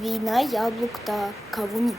Війна яблук та кавунів.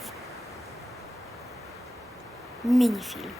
Мініфільм.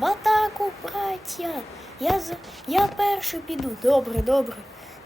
В атаку, браття! Я, за... я перший піду. Добре, добре.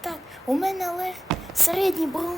Так, у мене лег середній бро...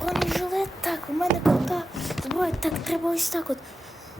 бронежилет. Так, у мене крута зброя. Так, треба ось так от.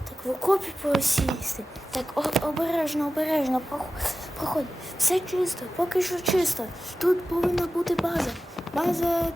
Так, в окопі посісти. Так, о- обережно, обережно, проход. Проходь. Все чисто, поки що чисто. Тут повинна бути база. База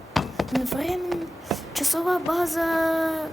времен... часова база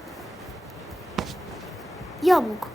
яблук.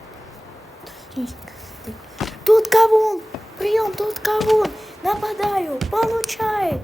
Тут кавун! Прийом, тут кавун! Нападаю! Получай!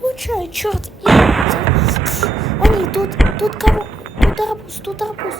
Получай, черт! О, нет, тут, тут кавун! Тут арбуз, тут арбуз!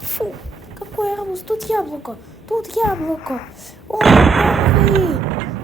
Фу, какой арбуз? Тут яблоко! Тут яблоко! Ой,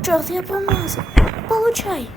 черт, я промазал! Получай!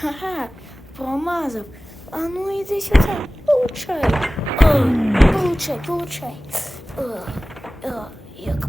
Ха-ха, промазав! А ну иди сюда! Получай! О, получай, получай! О, о, як.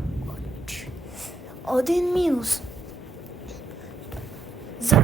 Один мінус.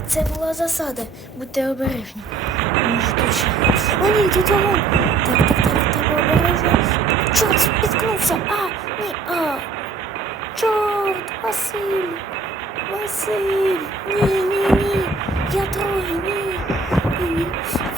Це була засада. Будьте обережні. О, ні, тут вагон. Так, так, так, треба обережно. Чорт, Василь. Василь. Ні, ні, ні. Я трохи, ні. Ні, ні,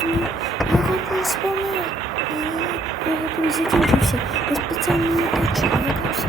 ні. Його пульс помер. Ні, ні, ні. Його пульс закінчився. Я спеціально не хочу. Викався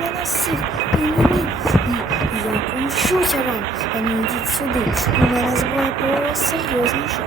на нас всіх. Ні, ні, ні. Ні, Я помщуся вам. А ну йдіть сюди. У мене зброя була серйозніша.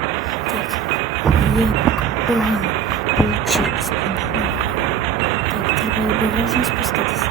Так, я погано получилось. Так, треба обережно спуститися.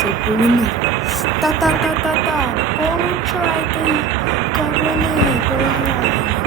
Пулемет. Та-та-та-та-та. Получайте кавуни, погнали.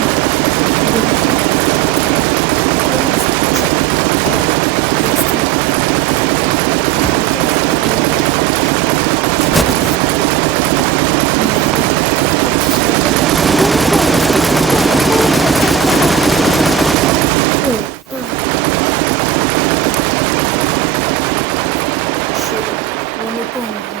Не помню.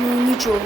Ну нічого,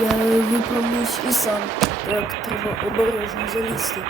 я виправлюсь і сам. Так, треба обережно залізти.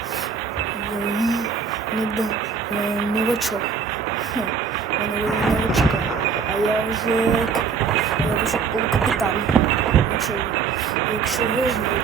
Не да, новачок. Мене вели новачка. А я вже я вже полкапітан. Якщо, якщо виживу,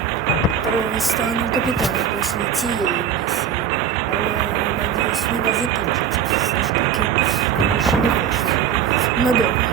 то стану капітаном після цієї місії. Але надіюсь, війна закінчиться. Все ж таки, більше не хочеться. Ну добре.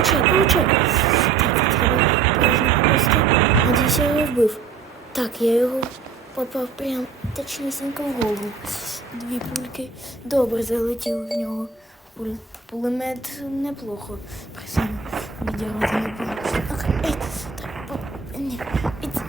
Получай, получай. Так, пусти. Надіюсь, я його вбив. Так, я його попав прям точнісінько в голову. Дві пульки добре залетіли в нього. Пулемет неплохо. Присам відірвати не вийшло. Ах, ей, треба. Ні,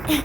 ій,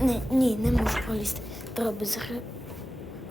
ні, ні, не можу пролізти. Треба зри...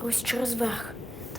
Ось через верх.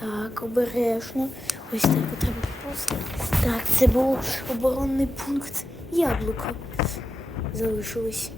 Так, обережно. Ось так треба просто. Так, це був оборонний пункт яблуко. Залишилось.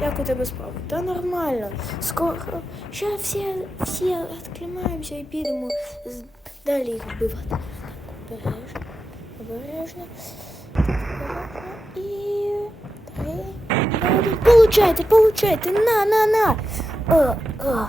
Як у тебе справа? Та нормально. Скоро. Ще всі, всі відклімаємося і підемо далі їх вбивати. Так, обережно. Обережно. І. Три. Получайте, получайте. На, на, на. О, о.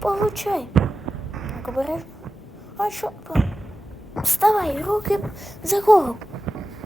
Получай. Так, обережно. А що? Вставай, руки за голову.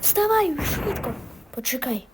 Вставай швидко. Почекай.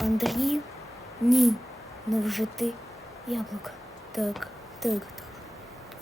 Андрію, ні, невже ти яблука. Так, так, так.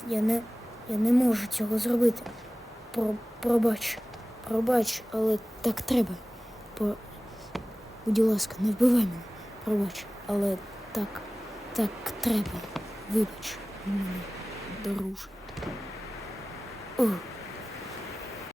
Я не, я не можу цього зробити. Про, пробач, пробач, але так треба. По, будь ласка, не вбивай мене. Пробач, але так, так треба. Вибач мене, друже. О,